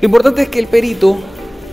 Lo importante es que el perito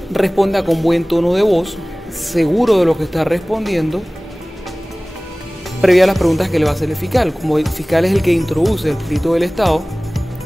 responda con buen tono de voz, seguro de lo que está respondiendo, previa a las preguntas que le va a hacer el fiscal. Como el fiscal es el que introduce el perito del Estado,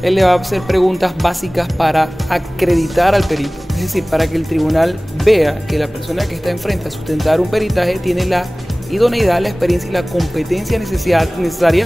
él le va a hacer preguntas básicas para acreditar al perito. Es decir, para que el tribunal vea que la persona que está enfrente a sustentar un peritaje tiene la idoneidad, la experiencia y la competencia necesaria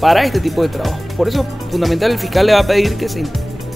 para este tipo de trabajo. Por eso, fundamental, el fiscal le va a pedir que se,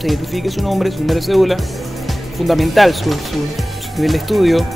identifique su nombre, su número de cédula, fundamental su, su nivel de estudio,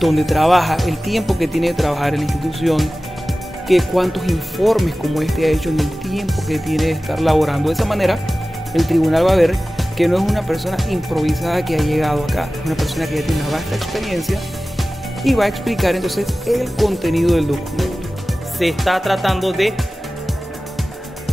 donde trabaja, el tiempo que tiene de trabajar en la institución, que cuántos informes como este ha hecho en el tiempo que tiene de estar laborando. De esa manera, el tribunal va a ver que no es una persona improvisada que ha llegado acá, es una persona que ya tiene una vasta experiencia y va a explicar entonces el contenido del documento. Se está tratando de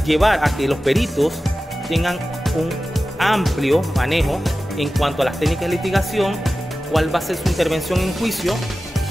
llevar a que los peritos tengan un amplio manejo en cuanto a las técnicas de litigación, cuál va a ser su intervención en juicio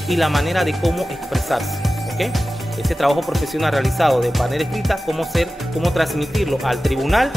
y la manera de cómo expresarse. ¿okay? Ese trabajo profesional realizado de manera escrita, cómo, ser, cómo transmitirlo al tribunal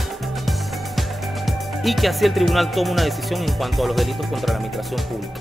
y que así el tribunal tome una decisión en cuanto a los delitos contra la administración pública.